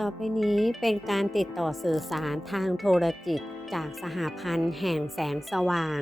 ต่อไปนี้เป็นการติดต่อสื่อสารทางโทรจิตจากสหพันธ์แห่งแสงสว่าง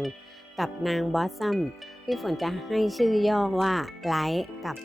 กับนางบอสซัมพี่ฝนจะให้ชื่อย่อว่าไลท์กับ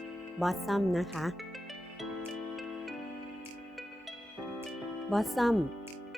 บอสซัมนะคะบอสซัม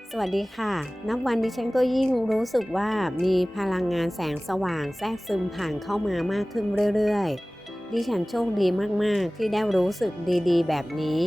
สวัสดีค่ะ นับวันดิฉันก็ยิ่งรู้สึกว่ามีพลังงานแสงสว่างแทรกซึมผ่านเข้ามามากขึ้นเรื่อยๆ ดิฉันโชคดีมากๆ ที่ได้รู้สึกดีๆ แบบนี้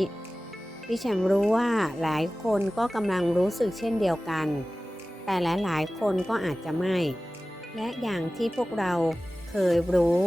ดิฉันรู้ว่าหลายคนก็กำลังรู้สึกเช่นเดียวกัน แต่หลายๆคนก็อาจจะไม่ และอย่างที่พวกเราเคยรู้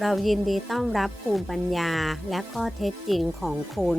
เรายินดีต้อนรับภูมิปัญญาและข้อเท็จจริงของคุณ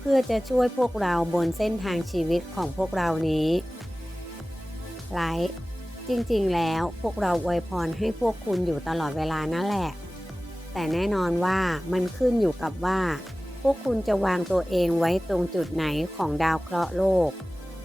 เพื่อจะช่วยพวกเราบนเส้นทางชีวิตของพวกเรานี้ไลท์จริงๆ แล้วพวกเราอวยพรให้พวกคุณอยู่ตลอดเวลานั่นแหละ แต่แน่นอนว่ามันขึ้นอยู่กับว่า พวกคุณจะวางตัวเองไว้ตรงจุดไหนของดาวเคราะห์โลก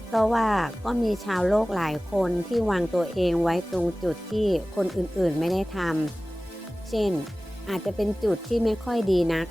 เพราะว่าก็มีชาวโลกหลายคนที่วางตัวเองไว้ตรงจุดที่คนอื่นๆไม่ได้ทำ เช่น อาจจะเป็นจุดที่ไม่ค่อยดีนัก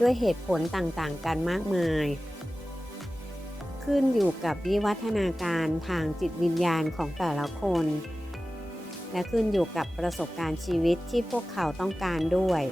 ด้วยเหตุผลต่างๆ กันมากมาย ขึ้นอยู่กับวิวัฒนาการทางจิตวิญญาณของแต่ละคน และขึ้นอยู่กับประสบการณ์ชีวิตที่พวกเขาต้องการด้วย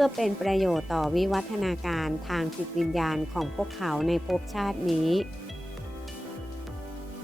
พื่อเป็นประโยชน์ต่อวิวัฒนาการทางจิตวิญญาณของพวกเขาในภพชาตินี้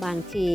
บางที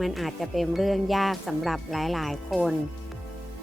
มันอาจจะเป็นเรื่องยากสำหรับหลายๆ คน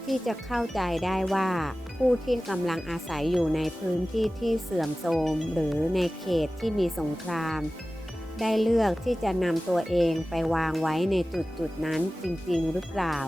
ที่จะเข้าใจได้ว่าผู้ที่กำลังอาศัยอยู่ในพื้นที่ที่เสื่อมโทรมหรือในเขตที่มีสงคราม ได้เลือกที่จะนำตัวเองไปวางไว้ในจุดจุดๆนั้นจริง ๆ หรือเปล่า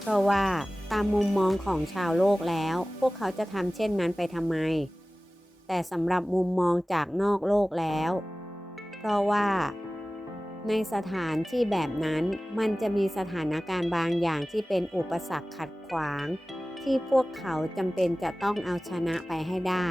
เพราะว่าตามมุมมองของชาวโลกแล้ว พวกเขาจะทำเช่นนั้นไปทำไม แต่สำหรับมุมมองจากนอกโลกแล้ว เพราะว่า ในสถานที่แบบนั้นมันจะมีสถานการณ์บางอย่างที่เป็นอุปสรรคขัดขวาง ที่พวกเขาจำเป็นจะต้องเอาชนะไปให้ได้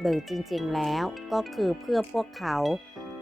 หรือจริงๆแล้วก็คือเพื่อพวกเขา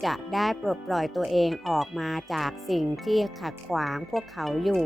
จะได้ปลดปล่อยตัวเองออกมาจากสิ่งที่ขัดขวางพวกเขาอยู่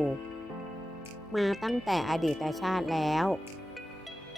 มาตั้งแต่อดีตชาติแล้ว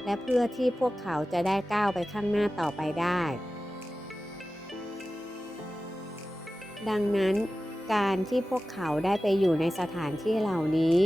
และเพื่อที่พวกเขาจะได้ก้าวไปข้างหน้าต่อไปได้ ดังนั้นการที่พวกเขาได้ไปอยู่ในสถานที่เหล่านี้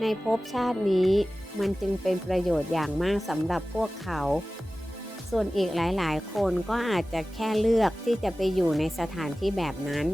ในภพชาตินี้มันจึงเป็นประโยชน์อย่างมากสำหรับพวกเขา ส่วนอีกหลายๆ คนก็อาจจะแค่เลือกที่จะไปอยู่ในสถานที่แบบนั้น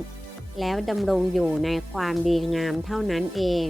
แล้วดำรงอยู่ในความดีงามเท่านั้นเอง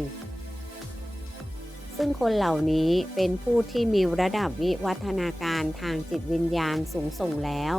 ซึ่งคนเหล่านี้เป็นผู้ที่มีระดับวิวัฒนาการทางจิตวิญญาณสูงส่งแล้ว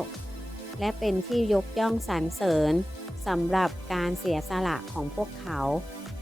และเป็นที่ยกย่องสรรเสริญสำหรับการเสียสละของพวกเขา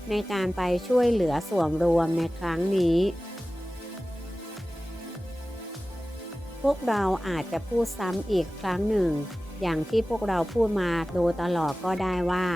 ในการไปช่วยเหลือส่วนรวมในครั้งนี้ พวกเราอาจจะพูดซ้ำอีกครั้งหนึ่ง อย่างที่พวกเราพูดมาโดยตลอดก็ได้ว่า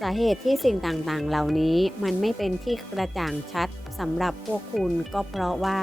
สาเหตุที่สิ่งต่างๆ เหล่านี้มันไม่เป็นที่กระจ่างชัดสำหรับพวกคุณก็เพราะว่า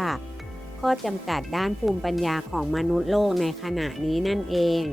ข้อจำกัดด้านภูมิปัญญาของมนุษย์โลกในขณะนี้นั่นเอง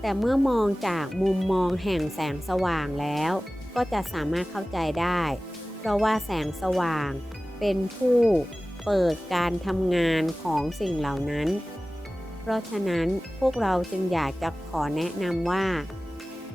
แต่เมื่อมองจากมุมมองแห่งแสงสว่างแล้ว ก็จะสามารถเข้าใจได้ เพราะว่าแสงสว่างเป็นผู้เปิดการทำงานของสิ่งเหล่านั้น เพราะฉะนั้นพวกเราจึงอยากจะขอแนะนำว่า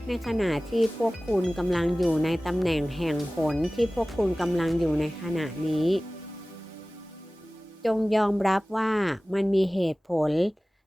ในขณะที่พวกคุณกำลังอยู่ในตำแหน่งแห่งผลที่พวกคุณกำลังอยู่ในขณะนี้ จงยอมรับว่ามันมีเหตุผล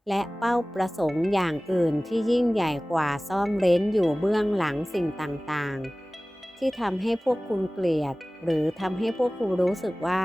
และเป้าประสงค์อย่างอื่นที่ยิ่งใหญ่กว่าซ่อนเร้นอยู่เบื้องหลังสิ่งต่างๆ ที่ทำให้พวกคุณเกลียด หรือทำให้พวกคุณรู้สึกว่า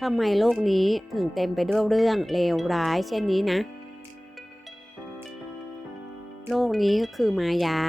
ทำไมโลกนี้ถึงเต็มไปด้วยเรื่องเลวร้ายเช่นนี้นะ โลกนี้ก็คือมายา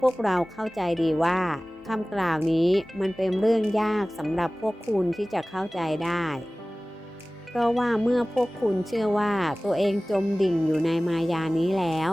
พวกเราเข้าใจดีว่าคำกล่าวนี้มันเป็นเรื่องยากสำหรับพวกคุณที่จะเข้าใจได้ เพราะว่าเมื่อพวกคุณเชื่อว่าตัวเองจมดิ่งอยู่ในมายานี้แล้ว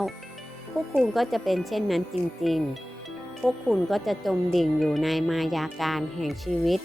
พวกคุณก็จะเป็นเช่นนั้นจริงๆ พวกคุณก็จะจมดิ่งอยู่ในมายาการแห่งชีวิต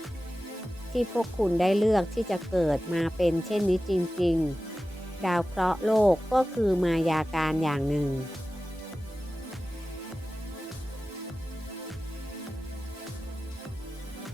ที่พวกคุณได้เลือกที่จะเกิดมาเป็นเช่นนี้จริงๆ ดาวเคราะห์โลกก็คือมายาการอย่างหนึ่ง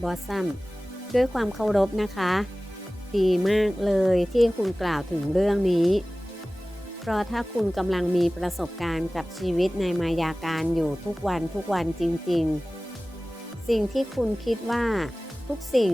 บอสซัมด้วยความเคารพนะคะ ดีมากเลยที่คุณกล่าวถึงเรื่องนี้ เพราะถ้าคุณกำลังมีประสบการณ์กับชีวิตในมายาการอยู่ทุกวันทุกวันจริง ๆ สิ่งที่คุณคิดว่าทุกสิ่ง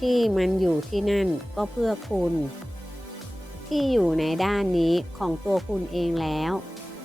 ที่มันอยู่ที่นั่นก็เพื่อคุณ ที่อยู่ในด้านนี้ของตัวคุณเองแล้ว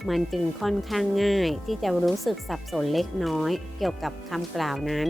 มันจึงค่อนข้างง่ายที่จะรู้สึกสับสนเล็กน้อยเกี่ยวกับคำกล่าวนั้น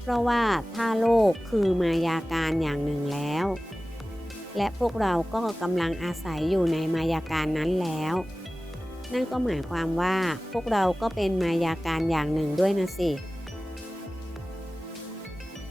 เพราะว่าถ้าโลกคือมายาการอย่างหนึ่งแล้ว และพวกเราก็กำลังอาศัยอยู่ในมายาการนั้นแล้ว นั่นก็หมายความว่าพวกเราก็เป็นมายาการอย่างหนึ่งด้วยนะสิ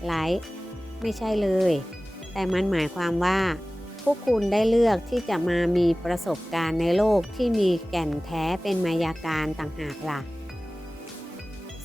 ไลท์ไม่ใช่เลย แต่มันหมายความว่า พวกคุณได้เลือกที่จะมามีประสบการณ์ในโลกที่มีแก่นแท้เป็นมายาการต่างหากล่ะ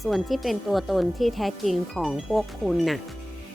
ส่วนที่เป็นตัวตนที่แท้จริงของพวกคุณน่ะ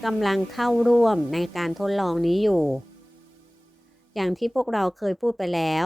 กำลังเข้าร่วมในการทดลองนี้อยู่ อย่างที่พวกเราเคยพูดไปแล้ว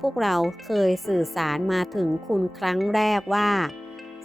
พวกเราเคยสื่อสารมาถึงคุณครั้งแรกว่า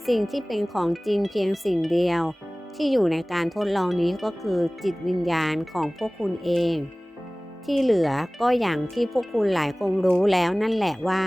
สิ่งที่เป็นของจริงเพียงสิ่งเดียว ที่อยู่ในการทดลองนี้ก็คือจิตวิญญาณของพวกคุณเอง ที่เหลือก็อย่างที่พวกคุณหลายคงรู้แล้วนั่นแหละว่า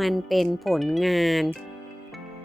มันเป็นผลงาน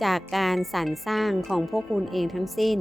จากการสรรสร้างของพวกคุณเองทั้งสิ้น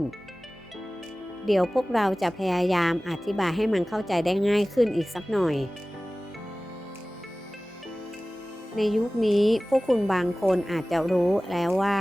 เดี๋ยวพวกเราจะพยายามอธิบายให้มันเข้าใจได้ง่ายขึ้นอีกสักหน่อย ในยุคนี้พวกคุณบางคนอาจจะรู้แล้วว่า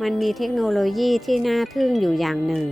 มันมีเทคโนโลยีที่น่าทึ่งอยู่อย่างหนึ่ง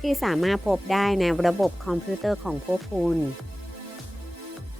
ที่สามารถพบได้ในระบบคอมพิวเตอร์ของพวกคุณ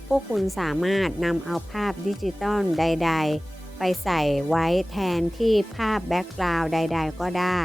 พวกคุณสามารถนำเอาภาพดิจิตอลใด ๆ ไปใส่ไว้แทนที่ภาพแบ็กกราวด์ใด ๆ ก็ได้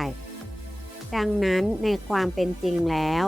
ดังนั้นในความเป็นจริงแล้ว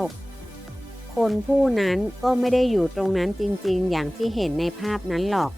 คนผู้นั้นก็ไม่ได้อยู่ตรงนั้นจริง ๆ อย่างที่เห็นในภาพนั้นหรอก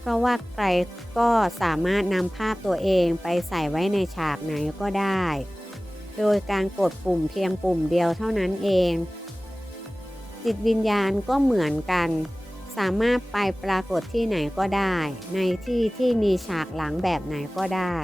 เพราะว่าใครก็สามารถนำภาพตัวเองไปใส่ไว้ในฉากไหนก็ได้ โดยการกดปุ่มเพียงปุ่มเดียวเท่านั้นเอง จิตวิญญาณก็เหมือนกัน สามารถไปปรากฏที่ไหนก็ได้ ในที่ที่มีฉากหลังแบบไหนก็ได้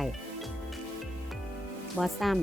บอสซัม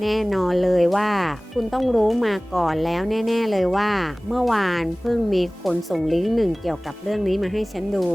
แน่นอนเลยว่าคุณต้องรู้มาก่อนแล้วแน่ ๆเลยว่า เมื่อวานเพิ่งมีคนส่งลิงก์หนึ่งเกี่ยวกับเรื่องนี้มาให้ฉันดู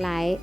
ไลท์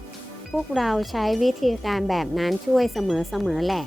วกเราใช้วิธีการแบบนั้นช่วยเสมอๆแหละ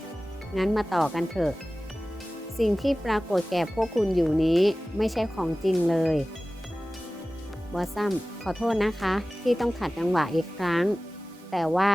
งั้นมาต่อกันเถอะ สิ่งที่ปรากฏแก่พวกคุณอยู่นี้ไม่ใช่ของจริงเลยบอสซัมขอโทษนะคะ ที่ต้องขัดจังหวะอีกครั้ง แต่ว่า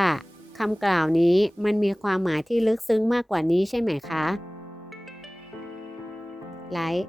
คำกล่าวนี้มันมีความหมายที่ลึกซึ้งมากกว่านี้ใช่ไหมคะไลท์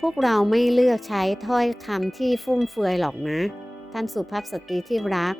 พวกเราไม่เลือกใช้ถ้อยคำที่ฟุ่มเฟือยหรอกนะ ท่านสุภาพสตรีที่รัก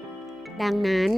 ดังนั้น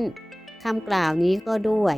คำกล่าวนี้ก็ด้วย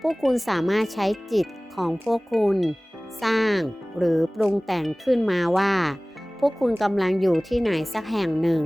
พวกคุณสามารถใช้จิตของพวกคุณสร้างหรือปรุงแต่งขึ้นมาว่า พวกคุณกำลังอยู่ที่ไหนสักแห่งหนึ่ง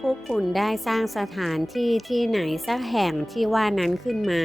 พวกคุณได้สร้างสถานที่ที่ไหนสักแห่งที่ว่านั้นขึ้นมา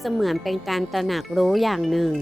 เสมือนเป็นการตระหนักรู้อย่างหนึ่ง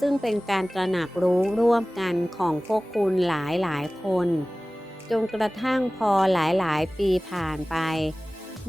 ซึ่งเป็นการตระหนักรู้ร่วมกันของพวกคุณหลายหลายคน จนกระทั่งพอหลายหลายปีผ่านไป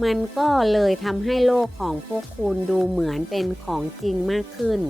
มันก็เลยทำให้โลกของพวกคุณดูเหมือนเป็นของจริงมากขึ้น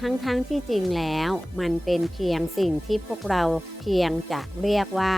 ทั้งๆทที่จริงแล้วมันเป็นเพียงสิ่งที่พวกเราเพียงจะเรียกว่า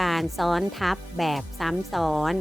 การซ้อนทับแบบซ้ำซ้อน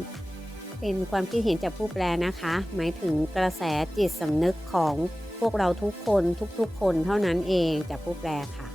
เป็นความคิดเห็นจากผู้แปลนะคะ หมายถึงกระแสจิตสำนึกของพวกเราทุกคนทุกๆ คนเท่านั้นเองจากผู้แปลค่ะ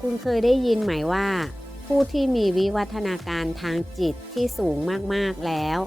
คุณเคยได้ยินไหมว่า ผู้ที่มีวิวัฒนาการทางจิตที่สูงมากๆแล้ว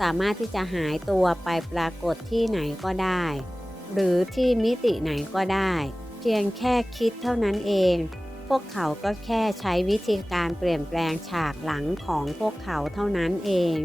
สามารถที่จะหายตัวไปปรากฏที่ไหนก็ได้ หรือที่มิติไหนก็ได้ เพียงแค่คิดเท่านั้นเอง พวกเขาก็แค่ใช้วิธีการเปลี่ยนแปลงฉากหลังของพวกเขาเท่านั้นเอง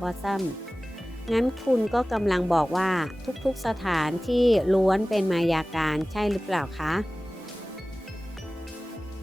บอสซัมงั้นคุณก็กำลังบอกว่าทุกๆสถานที่ล้วนเป็นมายาการใช่หรือเปล่าคะ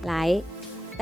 ไลท์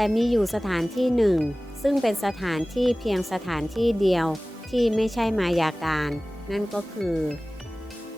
แต่มีอยู่สถานที่หนึ่ง ซึ่งเป็นสถานที่เพียงสถานที่เดียวที่ไม่ใช่มายาการ นั่นก็คือ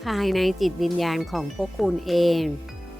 ภายในจิตวิญญาณของพวกคุณเอง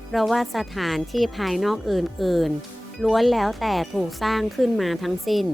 เพราะว่าสถานที่ภายนอกอื่นๆ ล้วนแล้วแต่ถูกสร้างขึ้นมาทั้งสิ้น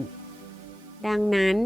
ดังนั้น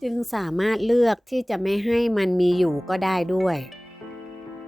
จจึงสามารถเลือกที่จะไม่ให้มันมีอยู่ก็ได้ด้วย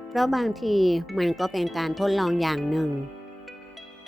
เพราะบางทีมันก็เป็นการทดลองอย่างหนึ่ง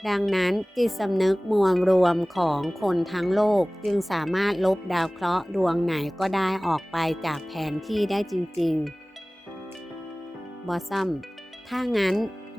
ดังนั้นจิตสำนึกมวลรวมของคนทั้งโลกจึงสามารถลบดาวเคราะห์ดวงไหนก็ได้ออกไปจากแผนที่ได้จริงๆบอสซัมถ้างั้น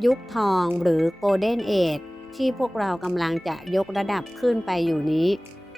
ยุคทองหรือโกลเด้นเอจที่พวกเรากำลังจะยกระดับขึ้นไปอยู่นี้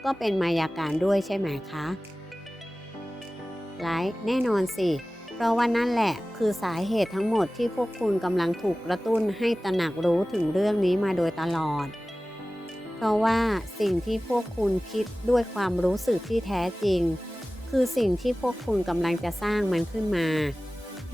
ก็เป็นมายาการด้วยใช่ไหมคะไลท์แน่นอนสิ ราะว่านั่นแหละคือสาเหตุทั้งหมดที่พวกคุณกำลังถูกกระตุ้นให้ตระหนักรู้ถึงเรื่องนี้มาโดยตลอด เพราะว่าสิ่งที่พวกคุณคิดด้วยความรู้สึกที่แท้จริง คือสิ่งที่พวกคุณกำลังจะสร้างมันขึ้นมา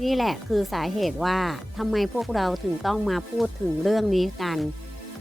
นี่แหละคือสาเหตุว่าทำไมพวกเราถึงต้องมาพูดถึงเรื่องนี้กัน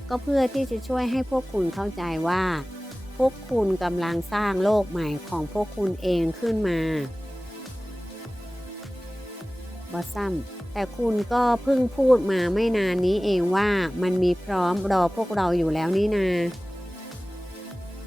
ก็เพื่อที่จะช่วยให้พวกคุณเข้าใจว่า พวกคุณกำลังสร้างโลกใหม่ของพวกคุณเองขึ้นมา บอสซัมแต่คุณก็เพิ่งพูดมาไม่นานนี้เองว่ามันมีพร้อมรอพวกเราอยู่แล้วนี่นา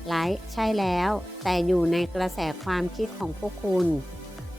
ไลท์ใช่แล้ว แต่อยู่ในกระแสความคิดของพวกคุณ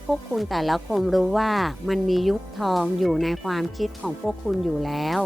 พวกคุณแต่ละคนรู้ว่ามันมียุคทองอยู่ในความคิดของพวกคุณอยู่แล้ว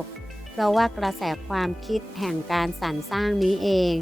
เพราะว่ากระแสความคิดแห่งการสรรสร้างนี้เอง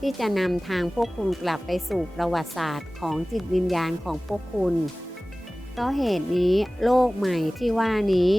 ที่จะนำทางพวกคุณกลับไปสู่ประวัติศาสตร์ของจิตวิญญาณของพวกคุณ ราะเหตุนี้โลกใหม่ที่ว่านี้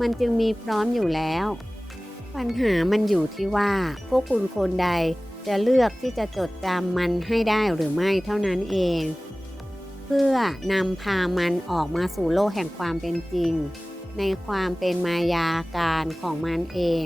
มันจึงมีพร้อมอยู่แล้ว ปัญหามันอยู่ที่ว่า พวกคุณคนใดจะเลือกที่จะจดจำมันให้ได้หรือไม่เท่านั้นเอง เพื่อนำพามันออกมาสู่โลกแห่งความเป็นจริง ในความเป็นมายาการของมันเอง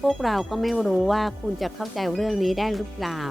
พวกเราก็ไม่รู้ว่าคุณจะเข้าใจเรื่องนี้ได้หรือเปล่า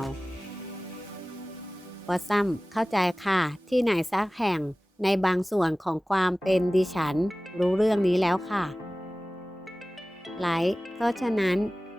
วัซัมเข้าใจค่ะ ที่ไหนซักแห่ง ในบางส่วนของความเป็นดิฉันรู้เรื่องนี้แล้วค่ะไลท์เพราะฉะนั้น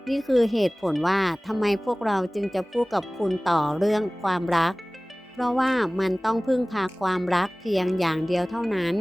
นี่คือเหตุผลว่าทำไมพวกเราจึงจะพูดกับคุณต่อเรื่องความรัก เพราะว่ามันต้องพึ่งพาความรักเพียงอย่างเดียวเท่านั้น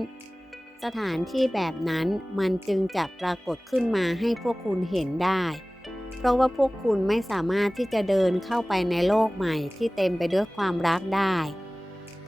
สถานที่แบบนั้นมันจึงจะปรากฏขึ้นมาให้พวกคุณเห็นได้ เพราะว่าพวกคุณไม่สามารถที่จะเดินเข้าไปในโลกใหม่ที่เต็มไปด้วยความรักได้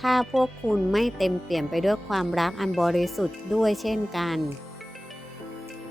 ถ้าพวกคุณไม่เต็มเปี่ยมไปด้วยความรักอันบริสุทธิ์ด้วยเช่นกัน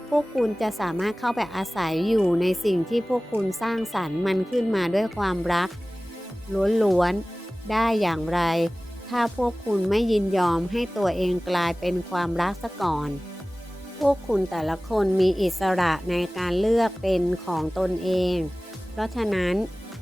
พวกคุณจะสามารถเข้าไปอาศัยอยู่ในสิ่งที่พวกคุณสร้างสรรค์มันขึ้นมาด้วยความรัก ล้วนๆ ได้อย่างไร ถ้าพวกคุณไม่ยินยอมให้ตัวเองกลายเป็นความรักซะก่อน พวกคุณแต่ละคนมีอิสระในการเลือกเป็นของตนเอง เพราะฉะนั้น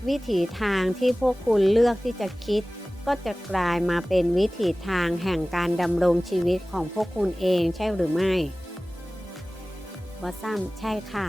วิถีทางที่พวกคุณเลือกที่จะคิด ก็จะกลายมาเป็นวิถีทางแห่งการดำรงชีวิตของพวกคุณเองใช่หรือไม่บอสซัมใช่ค่ะ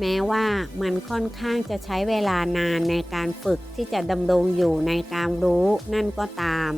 แม้ว่ามันค่อนข้างจะใช้เวลานานในการฝึกที่จะดำรงอยู่ในการรู้นั่นก็ตาม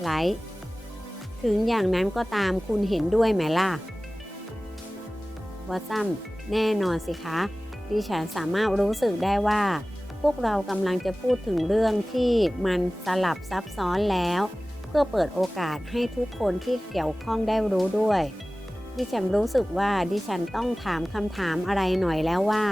ไลท์ถึงอย่างนั้นก็ตามคุณเห็นด้วยไหมล่ะวอซัมแน่นอนสิคะ ดิฉันสามารถรู้สึกได้ว่า พวกเรากำลังจะพูดถึงเรื่องที่มันสลับซับซ้อนแล้ว เพื่อเปิดโอกาสให้ทุกคนที่เกี่ยวข้องได้รู้ด้วย ดิฉันรู้สึกว่าดิฉันต้องถามคำถามอะไรหน่อยแล้วว่า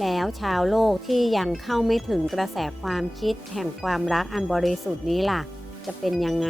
แล้วชาวโลกที่ยังเข้าไม่ถึงกระแสความคิดแห่งความรักอันบริสุทธิ์นี้ล่ะ จะเป็นยังไง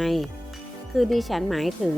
คือดิฉันหมายถึง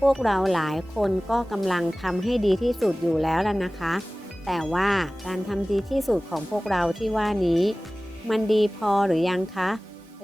พวกเราหลายคนก็กำลังทำให้ดีที่สุดอยู่แล้วล่ะนะคะ แต่ว่าการทำดีที่สุดของพวกเราที่ว่านี้ มันดีพอหรือยังคะ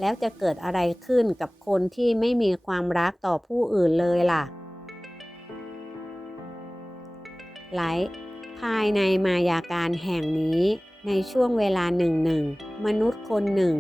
แล้วจะเกิดอะไรขึ้นกับคนที่ไม่มีความรักต่อผู้อื่นเลยล่ะไลท์ภายในมายาการแห่งนี้ในช่วงเวลาหนึ่งหนึ่งมนุษย์คนหนึ่ง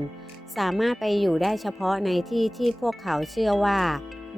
สามารถไปอยู่ได้เฉพาะในที่ที่พวกเขาเชื่อว่า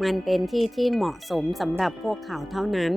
มันเป็นที่ที่เหมาะสมสำหรับพวกเขาเท่านั้น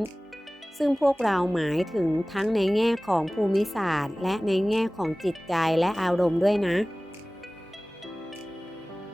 ซึ่งพวกเราหมายถึงทั้งในแง่ของภูมิศาสตร์ และในแง่ของจิตใจและอารมณ์ด้วยนะ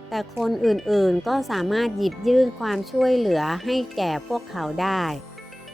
แต่คนอื่นๆก็สามารถหยิบยื่นความช่วยเหลือให้แก่พวกเขาได้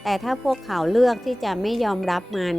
แต่ถ้าพวกเขาเลือกที่จะไม่ยอมรับมัน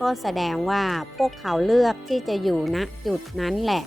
ก็แสดงว่าพวกเขาเลือกที่จะอยู่ณจุดนั้นแหละ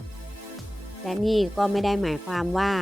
และนี่ก็ไม่ได้หมายความว่า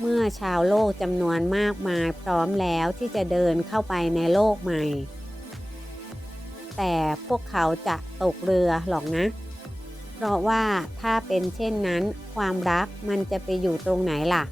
เมื่อชาวโลกจำนวนมากมายพร้อมแล้วที่จะเดินเข้าไปในโลกใหม่ แต่พวกเขาจะตกเรือหรอกนะ เพราะว่าถ้าเป็นเช่นนั้นความรักมันจะไปอยู่ตรงไหนล่ะ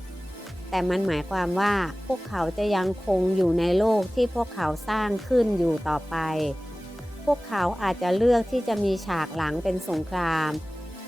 แต่มันหมายความว่าพวกเขาจะยังคงอยู่ในโลกที่พวกเขาสร้างขึ้นอยู่ต่อไป พวกเขาอาจจะเลือกที่จะมีฉากหลังเป็นสงคราม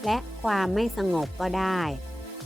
และความไม่สงบก็ได้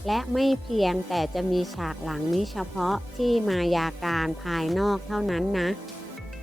และไม่เพียงแต่จะมีฉากหลังนี้เฉพาะที่มายาการภายนอกเท่านั้นนะ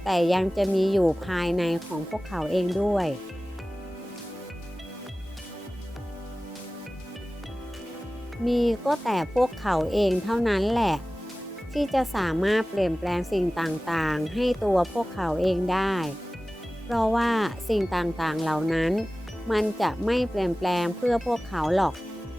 แต่ยังจะมีอยู่ภายในของพวกเขาเองด้วย มีก็แต่พวกเขาเองเท่านั้นแหละ ที่จะสามารถเปลี่ยนแปลงสิ่งต่างๆ ให้ตัวพวกเขาเองได้ เพราะว่าสิ่งต่างๆเหล่านั้น มันจะไม่เปลี่ยนแปลงเพื่อพวกเขาหรอก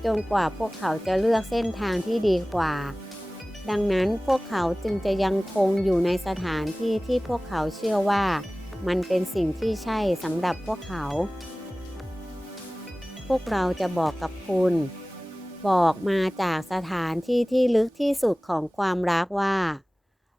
จนกว่าพวกเขาจะเลือกเส้นทางที่ดีกว่า ดังนั้นพวกเขาจึงจะยังคงอยู่ในสถานที่ที่พวกเขาเชื่อว่า มันเป็นสิ่งที่ใช่สำหรับพวกเขา พวกเราจะบอกกับคุณ บอกมาจากสถานที่ที่ลึกที่สุดของความรักว่า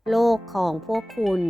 โลกของพวกคุณ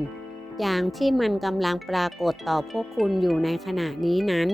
อย่างที่มันกำลังปรากฏต่อพวกคุณอยู่ในขณะนี้นั้น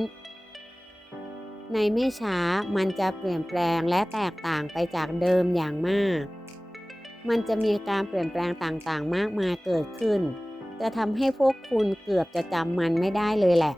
ในไม่ช้ามันจะเปลี่ยนแปลงและแตกต่างไปจากเดิมอย่างมาก มันจะมีการเปลี่ยนแปลงต่างๆ มากมายเกิดขึ้น จะทำให้พวกคุณเกือบจะจำมันไม่ได้เลยแหละ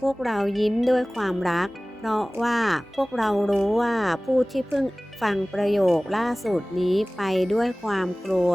พวกเรายิ้มด้วยความรัก เพราะว่าพวกเรารู้ว่าผู้ที่เพิ่งฟังประโยคล่าสุดนี้ไปด้วยความกลัว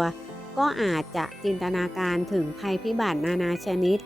ก็อาจจะจินตนาการถึงภัยพิบัตินานาชนิด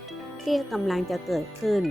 ที่กำลังจะเกิดขึ้น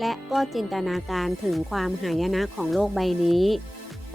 และก็จินตนาการถึงความหายนะของโลกใบนี้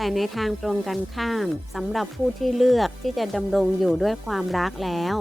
แต่ในทางตรงกันข้ามสำหรับผู้ที่เลือกที่จะดำรงอยู่ด้วยความรักแล้ว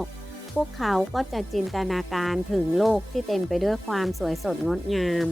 พวกเขาก็จะจินตนาการถึงโลกที่เต็มไปด้วยความสวยสดงดงาม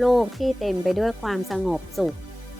โลกที่เต็มไปด้วยความสงบสุข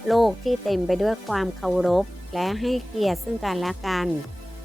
โลกที่เต็มไปด้วยความเคารพ และให้เกียรติซึ่งกันและกัน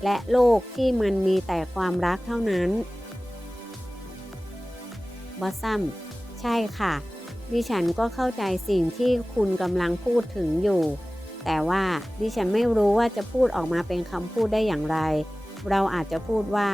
และโลกที่มันมีแต่ความรักเท่านั้นบอสซัมใช่ค่ะ ดิฉันก็เข้าใจสิ่งที่คุณกำลังพูดถึงอยู่ แต่ว่าดิฉันไม่รู้ว่าจะพูดออกมาเป็นคำพูดได้อย่างไร เราอาจจะพูดว่า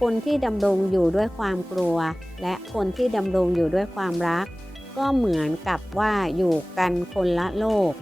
คนที่ดำรงอยู่ด้วยความกลัว และคนที่ดำรงอยู่ด้วยความรัก ก็เหมือนกับว่าอยู่กันคนละโลก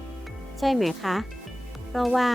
ใช่ไหมคะ เพราะว่า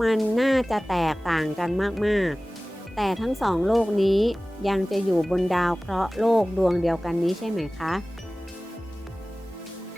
มันน่าจะแตกต่างกันมากๆ แต่ทั้งสองโลกนี้ยังจะอยู่บนดาวเคราะห์โลกดวงเดียวกันนี้ใช่ไหมคะ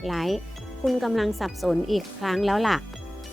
ไลท์คุณกำลังสับสนอีกครั้งแล้วล่ะ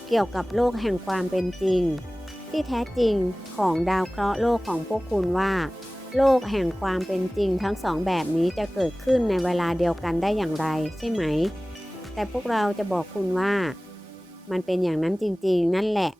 เกี่ยวกับโลกแห่งความเป็นจริง ที่แท้จริงของดาวเคราะห์โลกของพวกคุณว่า โลกแห่งความเป็นจริงทั้งสองแบบนี้จะเกิดขึ้นในเวลาเดียวกันได้อย่างไร ใช่ไหม แต่พวกเราจะบอกคุณว่า มันเป็นอย่างนั้นจริงๆ นั่นแหละ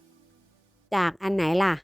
จากอันไหนล่ะ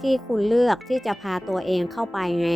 ที่คุณเลือกที่จะพาตัวเองเข้าไปไง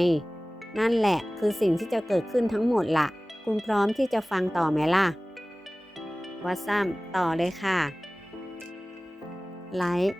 นั่นแหละคือสิ่งที่จะเกิดขึ้นทั้งหมดละ่ะ คุณพร้อมที่จะฟังต่อไหมล่ะวัดซ้ำต่อเลยค่ะ ไลท์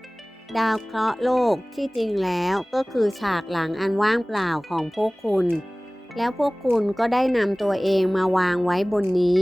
ดาวเคราะห์โลกที่จริงแล้วก็คือฉากหลังอันว่างเปล่าของพวกคุณ แล้วพวกคุณก็ได้นำตัวเองมาวางไว้บนนี้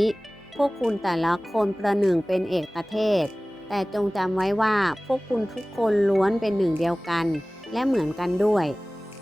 พวกคุณแต่ละคนประหนึ่งเป็นเอกเทศ แต่จงจำไว้ว่าพวกคุณทุกคนล้วนเป็นหนึ่งเดียวกัน และเหมือนกันด้วย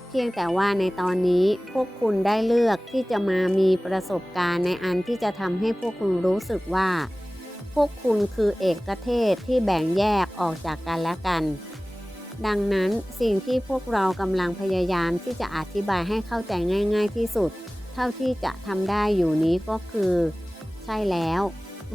เพียงแต่ว่าในตอนนี้พวกคุณได้เลือกที่จะมามีประสบการณ์ในอันที่จะทำให้พวกคุณรู้สึกว่า พวกคุณคือเอกเทศที่แบ่งแยกออกจากกันและกัน ดังนั้นสิ่งที่พวกเรากำลังพยายามที่จะอธิบายให้เข้าใจง่าย ๆ ที่สุด เท่าที่จะทำได้อยู่นี้ก็คือ ใช่แล้ว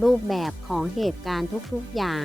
รูปแบบของเหตุการณ์ทุกๆอย่าง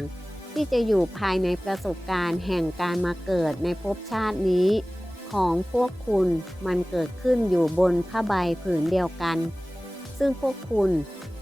ที่จะอยู่ภายในประสบการณ์แห่งการมาเกิดในภพชาตินี้ ของพวกคุณมันเกิดขึ้นอยู่บนผ้าใบผืนเดียวกัน ซึ่งพวกคุณ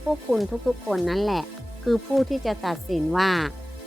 พวกคุณทุกๆคนนั่นแหละ คือผู้ที่จะตัดสินว่า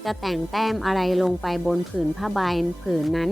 จะแต่งแต้มอะไรลงไปบนผืนผ้าใบผืนนั้น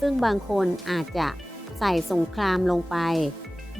ซึ่งบางคนอาจจะใส่สงครามลงไป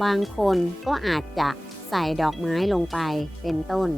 บางคนก็อาจจะใส่ดอกไม้ลงไปเป็นต้น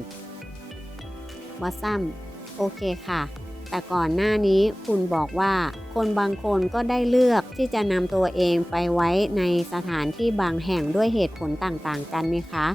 วัซัมโอเคค่ะ แต่ก่อนหน้านี้คุณบอกว่า คนบางคนก็ได้เลือกที่จะนำตัวเองไปไว้ในสถานที่บางแห่งด้วยเหตุผลต่างๆ กันไหมคะ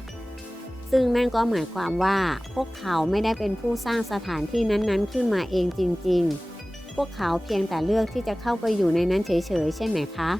ซึ่งนั่นก็หมายความว่าพวกเขาไม่ได้เป็นผู้สร้างสถานที่นั้นๆ ขึ้นมาเองจริง ๆ พวกเขาเพียงแต่เลือกที่จะเข้าไปอยู่ในนั้นเฉยๆ ใช่ไหมคะ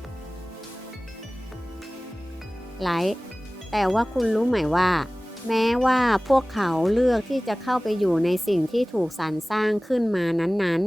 ไลท์แต่ว่าคุณรู้ไหมว่า แม้ว่าพวกเขาเลือกที่จะเข้าไปอยู่ในสิ่งที่ถูกสรรสร้างขึ้นมานั้น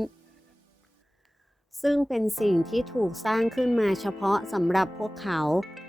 ๆซึ่งเป็นสิ่งที่ถูกสร้างขึ้นมาเฉพาะสำหรับพวกเขา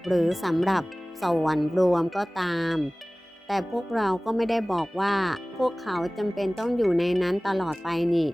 หรือสำหรับสวรรค์รวมก็ตาม แต่พวกเราก็ไม่ได้บอกว่า พวกเขาจำเป็นต้องอยู่ในนั้นตลอดไปนี่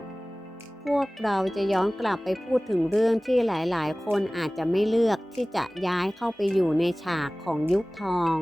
พวกเราจะย้อนกลับไปพูดถึงเรื่องที่หลายๆ คนอาจจะไม่เลือกที่จะย้ายเข้าไปอยู่ในฉากของยุคทอง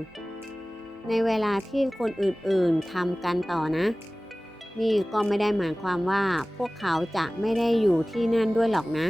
ในเวลาที่คนอื่นๆทำกันต่อนะ นี่ก็ไม่ได้หมายความว่าพวกเขาจะไม่ได้อยู่ที่นั่นด้วยหรอกนะ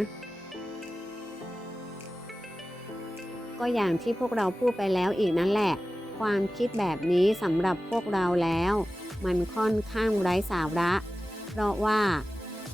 ก็อย่างที่พวกเราพูดไปแล้วอีกนั่นแหละ ความคิดแบบนี้สำหรับพวกเราแล้ว มันค่อนข้างไร้สาระ เพราะว่า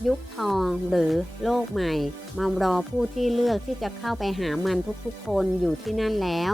ยุคทองหรือโลกใหม่ มารอผู้ที่เลือกที่จะเข้าไปหามันทุกๆคนอยู่ที่นั่นแล้ว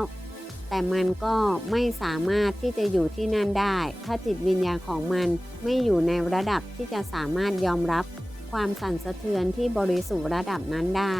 แต่มันก็ไม่สามารถที่จะอยู่ที่นั่นได้ ถ้าจิตวิญญาณของมันไม่อยู่ในระดับที่จะสามารถยอมรับ ความสั่นสะเทือนที่บริสุทธิ์ระดับนั้นได้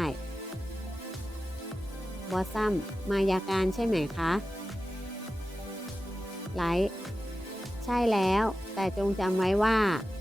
บอสซัมมายาการใช่ไหมคะ ไลท์ใช่แล้ว แต่จงจำไว้ว่า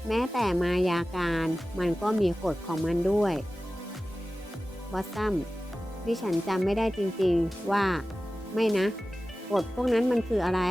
แม้แต่มายาการมันก็มีกฎของมันด้วยบอสซัมดิฉันจำไม่ได้จริงๆว่า ไม่นะกฎพวกนั้นมันคืออะไร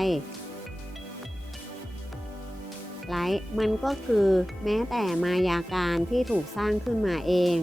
ไลท์มันก็คือแม้แต่มายาการที่ถูกสร้างขึ้นมาเอง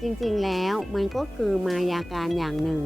จริงๆแล้วมันก็คือมายาการอย่างหนึ่ง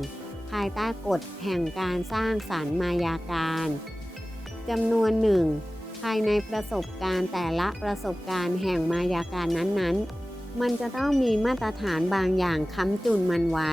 ภายใต้กฎแห่งการสร้างสรรค์มายาการ จำนวนหนึ่งภายในประสบการณ์แต่ละประสบการณ์แห่งมายาการนั้นๆ มันจะต้องมีมาตรฐานบางอย่างค้ำจุนมันไว้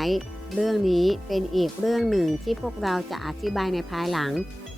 เรื่องนี้เป็นอีกเรื่องหนึ่งที่พวกเราจะอธิบายในภายหลัง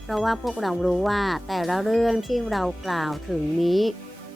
เพราะว่าพวกเรารู้ว่าแต่ละเรื่องที่เรากล่าวถึงนี้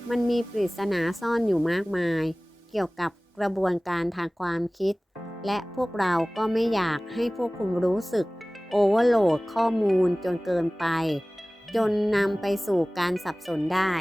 มันมีปริศนาซ่อนอยู่มากมาย เกี่ยวกับกระบวนการทางความคิด และพวกเราก็ไม่อยากให้พวกคุณรู้สึกโอเวอร์โหลดข้อมูลจนเกินไป จนนำไปสู่การสับสนได้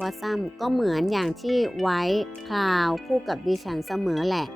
วอซัมก็เหมือนอย่างที่ไว้คลาวพูดกับดิฉันเสมอแหละ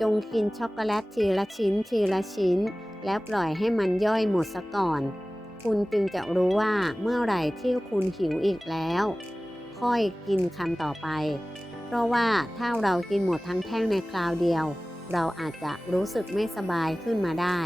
จงกินช็อกโกแลตทีละชิ้นทีละชิ้น แล้วปล่อยให้มันย่อยหมดซะก่อน คุณจึงจะรู้ว่าเมื่อไหร่ที่คุณหิวอีกแล้ว ค่อยกินคำต่อไป เพราะว่าถ้าเรากินหมดทั้งแท่งในคราวเดียว เราอาจจะรู้สึกไม่สบายขึ้นมาได้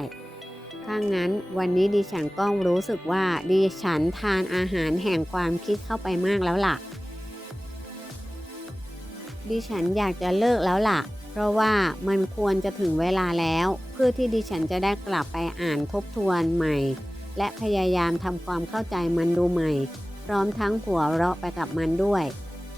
ถ้างั้นวันนี้ดิฉันก็รู้สึกว่าดิฉันทานอาหารแห่งความคิดเข้าไปมากแล้วล่ะ ดิฉันอยากจะเลิกแล้วล่ะ เพราะว่ามันควรจะถึงเวลาแล้ว เพื่อที่ดิฉันจะได้กลับไปอ่านทบทวนใหม่ และพยายามทำความเข้าใจมันดูใหม่ พร้อมทั้งหัวเราะไปกับมันด้วย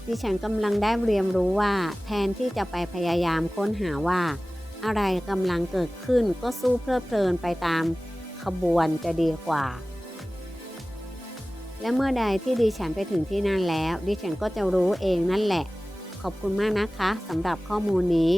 ดิฉันกำลังได้เรียนรู้ว่า แทนที่จะไปพยายามค้นหาว่า อะไรกำลังเกิดขึ้นก็สู้เพลิดเพลินไปตามขบวนจะดีกว่า และเมื่อใดที่ดิฉันไปถึงที่นั่นแล้ว ดิฉันก็จะรู้เองนั่นแหละ ขอบคุณมากนะคะสำหรับข้อมูลนี้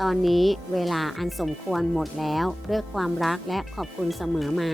ตอนนี้เวลาอันสมควรหมดแล้ว ด้วยความรักและขอบคุณเสมอมา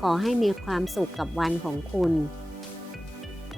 ขอให้มีความสุขกับวันของคุณ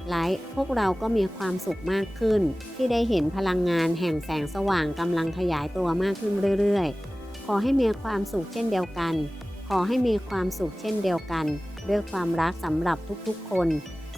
ไลฟ์พวกเราก็มีความสุขมากขึ้น ที่ได้เห็นพลังงานแห่งแสงสว่างกำลังขยายตัวมากขึ้นเรื่อยๆ ขอให้มีความสุขเช่นเดียวกัน ขอให้มีความสุขเช่นเดียวกัน ด้วยความรักสำหรับทุกๆ คน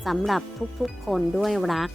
สำหรับทุกๆ คนด้วยรัก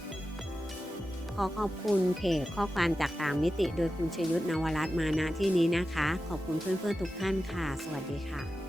ขอขอบคุณเพจข้อความจากต่างมิติ โดยคุณชยุทธนวรัตน์มาณที่นี้นะคะ ขอบคุณเพื่อนๆทุกท่านค่ะ สวัสดีค่ะ